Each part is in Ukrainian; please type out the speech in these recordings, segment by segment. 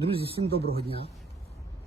Друзі, всім доброго дня.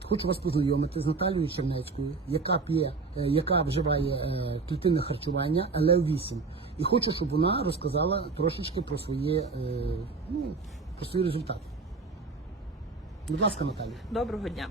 Хочу вас познайомити з Наталією Чернецькою, яка п'є, е, яка вживає е, клітинне харчування ЛЕО-8. І хочу, щоб вона розказала трошечки про свої, е, ну, про свої результати. Будь ласка, Наталія. Доброго дня.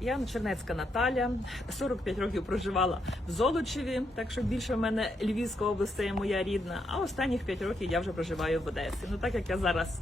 Я Чернецька Наталя, 45 років проживала в Золочеві, так що більше в мене Львівська область це моя рідна. А останніх 5 років я вже проживаю в Одесі. Ну так як я зараз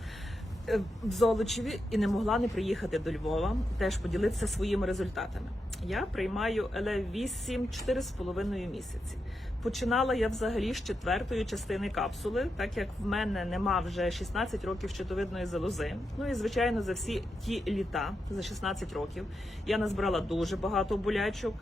в Золочеві і не могла не приїхати до Львова, теж поділитися своїми результатами. Я приймаю ЛЕ-8 4,5 місяці. Починала я взагалі з четвертої частини капсули, так як в мене нема вже 16 років щитовидної залози. Ну і звичайно, за всі ті літа, за 16 років, я назбирала дуже багато болячок,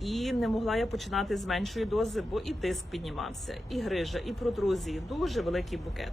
і не могла я починати з меншої дози, бо і тиск піднімався, і грижа, і протрузії. Дуже великий букет.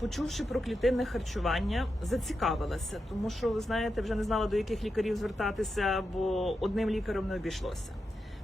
Почувши про клітинне харчування, зацікавилася, тому що ви знаєте, вже не знала до яких лікарів звертатися, бо одним лікарем не обійшлося.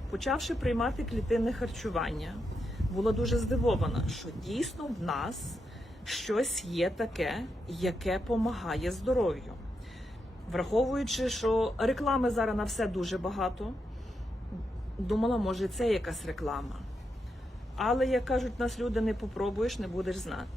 Почавши приймати клітинне харчування, була дуже здивована, що дійсно в нас щось є таке, яке допомагає здоров'ю. Враховуючи, що реклами зараз на все дуже багато, думала, може, це якась реклама. Але, як кажуть, нас люди не попробуєш, не будеш знати.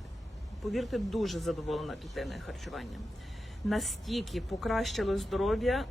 Повірте, дуже задоволена клітинним харчуванням. Настільки покращило здоров'я,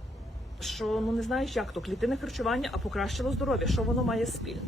що ну не знаєш, як то клітинне харчування, а покращило здоров'я. Що воно має спільне?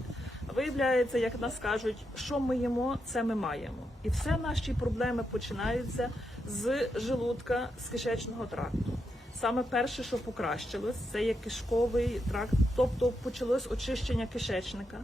Виявляється, як нас кажуть, що ми їмо, це ми маємо. І все наші проблеми починаються з желудка, з кишечного тракту. Саме перше, що покращилось, це є кишковий тракт, тобто почалось очищення кишечника,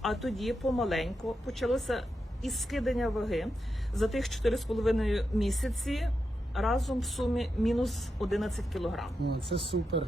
а тоді помаленьку почалося із скидання ваги за тих 4,5 місяці разом в сумі мінус 11 кілограм. Це супер.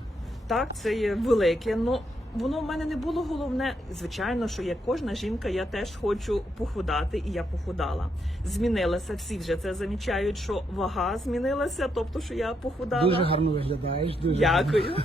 Так, це є велике. Ну воно в мене не було головне. Звичайно, що як кожна жінка, я теж хочу похудати, і я похудала. Змінилася. Всі вже це замічають, що вага змінилася, тобто, що я похудала. Дуже гарно виглядаєш. Дуже гарно. Дякую.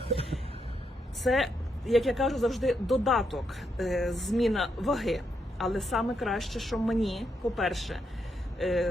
Це, як я кажу, завжди додаток, е, зміна ваги. Але саме краще, що мені, по-перше,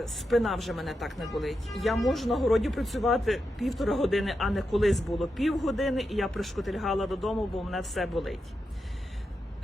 спина вже мене так не болить. Я можу на городі працювати півтора години, а не колись було півгодини, і я пришкотильгала додому, бо мене все болить.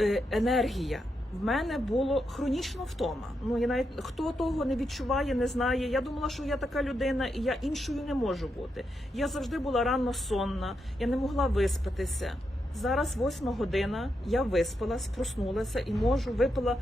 Е, енергія. В мене було хронічно втома. Ну я навіть хто того не відчуває, не знає. Я думала, що я така людина, і я іншою не можу бути. Я завжди була рано сонна, я не могла виспатися. Зараз восьма година. Я виспалась, проснулася і можу випила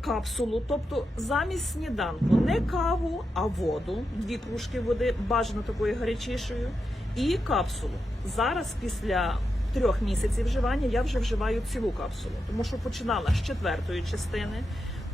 капсулу. Тобто замість сніданку не каву, а воду, дві кружки води, бажано такою гарячішою, і капсулу. Зараз після трьох місяців вживання я вже вживаю цілу капсулу, тому що починала з четвертої частини.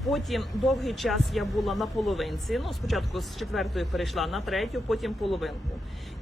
Потім довгий час я була на половинці. Ну, спочатку з четвертої перейшла на третю, потім половинку.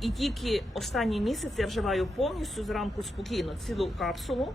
І тільки останній місяць я вживаю повністю зранку спокійно цілу капсулу.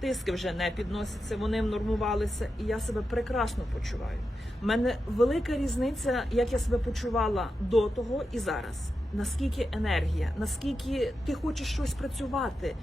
Тиски вже не підносяться, вони нормувалися, і я себе прекрасно почуваю. У мене велика різниця, як я себе почувала до того і зараз. Наскільки енергія, наскільки ти хочеш щось працювати,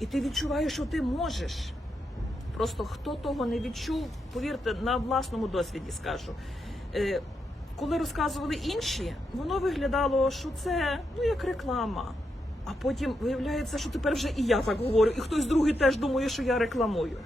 і ти відчуваєш, що ти можеш. Просто хто того не відчув, повірте, на власному досвіді скажу. Е, коли розказували інші, воно виглядало, що це ну як реклама. А потім виявляється, що тепер вже і я так говорю, і хтось другий теж думає, що я рекламую.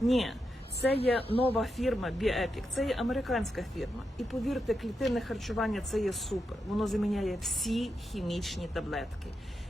Ні, це є нова фірма BioEpic, це є американська фірма. І повірте, клітинне харчування це є супер. Воно заміняє всі хімічні таблетки.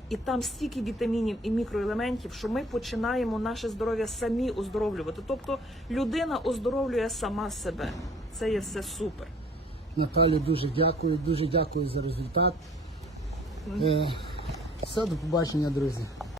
І там стільки вітамінів і мікроелементів, що ми починаємо наше здоров'я самі оздоровлювати. Тобто людина оздоровлює сама себе. Це є все супер. Наталю, дуже дякую, дуже дякую за результат. Е, все, до побачення, друзі.